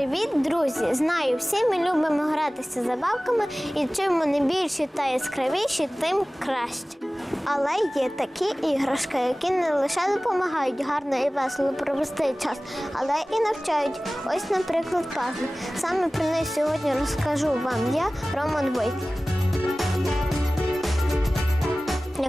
Привіт, друзі! Знаю, всі ми любимо гратися забавками, і чим вони більші та яскравіші, тим краще. Але є такі іграшки, які не лише допомагають гарно і весело провести час, але і навчають. Ось, наприклад, пазли. Саме про них сьогодні розкажу вам я, Роман Войтів.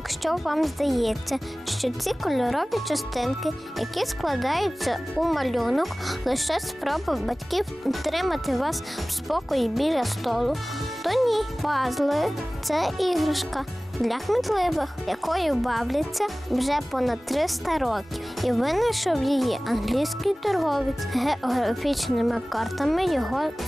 Якщо вам здається, що ці кольорові частинки, які складаються у малюнок, лише спроба батьків тримати вас в спокої біля столу, то ні, пазли це іграшка для хмітливих, якою бавляться вже понад 300 років. І винайшов її англійський торговець географічними картами. Його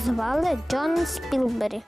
звали Джон Спілбері.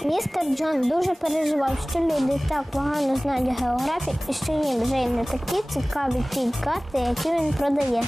Містер Джон дуже переживав, що люди так погано знають географію і що їм вже й не такі цікаві ті карти, які він продає.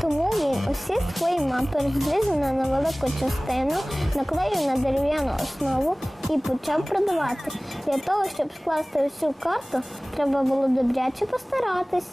Тому він усі свої мапи розрізано на велику частину, наклеїв на дерев'яну основу і почав продавати. Для того, щоб скласти усю карту, треба було добряче постаратись.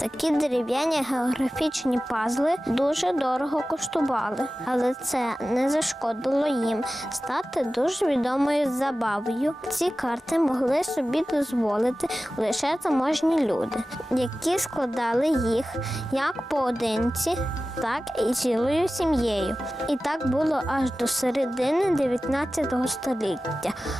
Такі дерев'яні географічні пазли дуже дорого коштували, але це не зашкодило їм стати дуже відомою забавою. Ці карти могли собі дозволити лише заможні люди, які складали їх як поодинці, так і цілою сім'єю. І так було аж до середини 19 століття.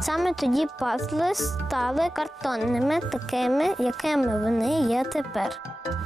Саме тоді пазли стали картонними, такими, якими вони є тепер.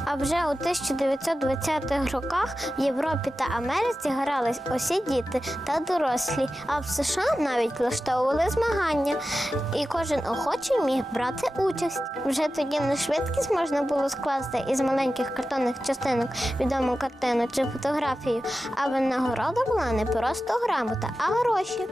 А вже у 1920-х роках в Європі та Америці грались усі діти та дорослі, а в США навіть влаштовували змагання, і кожен охочий міг брати участь. Вже тоді на швидкість можна було скласти із маленьких картонних частинок відому картину чи фотографію, аби нагорода була не просто грамота, а гроші.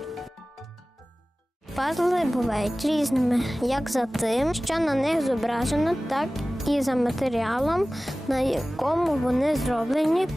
Пазли бувають різними, як за тим, що на них зображено, так і за матеріалом, на якому вони зроблені,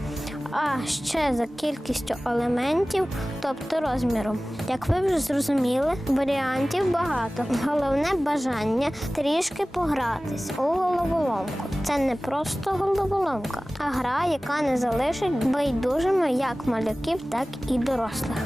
а ще за кількістю елементів, тобто розміром. Як ви вже зрозуміли, варіантів багато. Головне бажання трішки погратись у головоломку. Це не просто головоломка, а гра, яка не залишить байдужими як малюків, так і дорослих.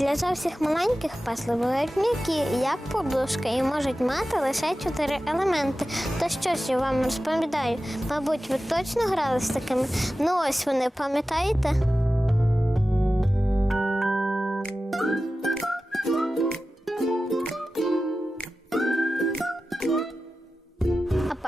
Для зовсім маленьких пазли бувають м'які, як подушка, і можуть мати лише чотири елементи. То що ж я вам розповідаю? Мабуть, ви точно грали з такими? Ну ось вони, пам'ятаєте?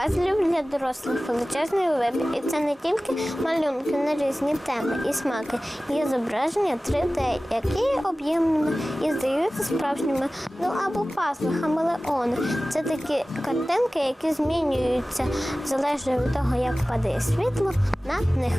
Пазлів для дорослих величезний вибір. І це не тільки малюнки на різні теми і смаки. Є зображення 3D, які об'ємними і здаються справжніми. Ну або пазли, хамелеони. Це такі картинки, які змінюються залежно від того, як падає світло на них.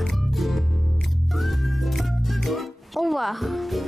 Увага!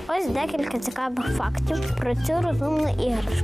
Ось декілька цікавих фактів про цю розумну іграшку.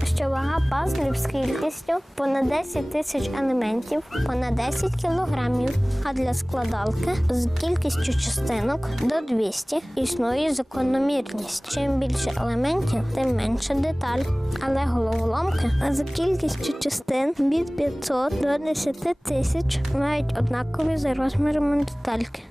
Чи що вага пазлів з кількістю понад 10 тисяч елементів, понад 10 кілограмів, а для складалки з кількістю частинок до 200 існує закономірність. Чим більше елементів, тим менше деталь. Але головоломки за кількістю частин від 500 до 10 тисяч мають однакові за розмірами детальки.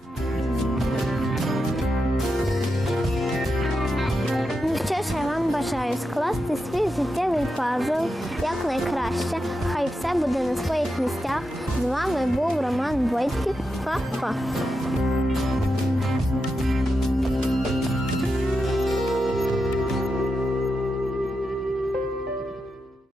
Що ж, я вам бажаю скласти свій життєвий пазл якнайкраще. Хай все буде на своїх місцях. З вами був Роман Бойків. Па-па!